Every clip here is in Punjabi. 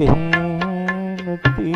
ਬੇਨਤੀ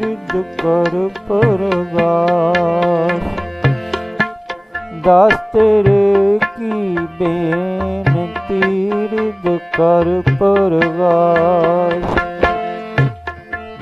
ਰਿਦ ਕਰ ਪਰਗਾਸ ਦਾਸ ਤੇਰੇ ਕੀ ਬੇਨਤੀ ਰਿਦ ਕਰ ਪਰਗਾਸ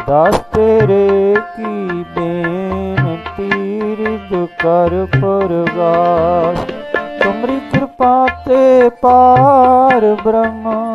ਦਾਸ ਤੇਰੇ ਕੀ ਬੇਨਤੀ ਰਿਦ ਕਰ ਪਰਗਾਸ ਤੁਮਰੀ ਕਿਰਪਾ ਤੇ ਪਾਰ ਬ੍ਰਹਮ।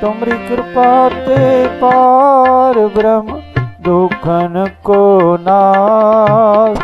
ਤੁਮਰੀ ਕਿਰਪਾ ਤੇ ਪਾਰ ਬ੍ਰਹਮ, ਦੁਖਨ ਕੋ ਨਾਸ।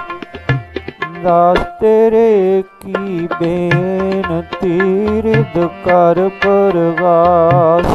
ਦਾਸ ਤੇਰੇ ਕੀ ਬੇਨਤੀ ਰਿਦ ਕਰ ਪਰਗਾਸ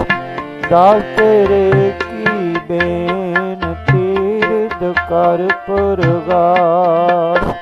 ਦਾਸ ਤੇਰੇ ਕੀ ਬੇਨਤੀ ਰਿਦ ਕਰ ਪਰਗਾਸ